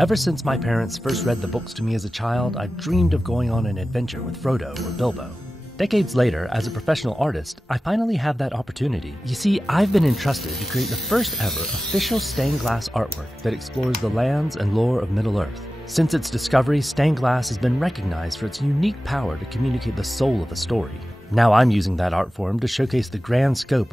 Ever since my parents first read the books to me as a child, I've dreamed of going on an adventure with Frodo or Bilbo. Decades later, as a professional artist, I finally have that opportunity. You see, I've been entrusted to create the first ever official stained glass artwork that explores the lands and lore of Middle Earth. Since its discovery, stained glass has been recognized for its unique power to communicate the soul of a story. Now I'm using that art form to showcase the grand scope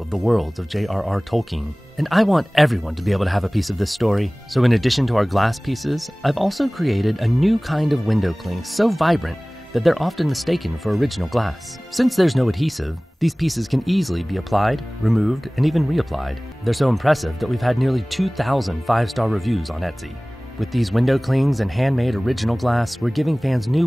of the worlds of J.R.R. Tolkien. And I want everyone to be able to have a piece of this story. So, in addition to our glass pieces, I've also created a new kind of window cling so vibrant that they're often mistaken for original glass. Since there's no adhesive, these pieces can easily be applied, removed, and even reapplied. They're so impressive that we've had nearly 2,000 five star reviews on Etsy. With these window clings and handmade original glass, we're giving fans new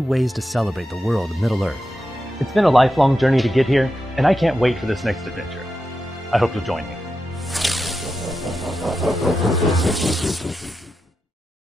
ways to celebrate the world of Middle Earth. It's been a lifelong journey to get here, and I can't wait for this next adventure. I hope you'll join me. Santos.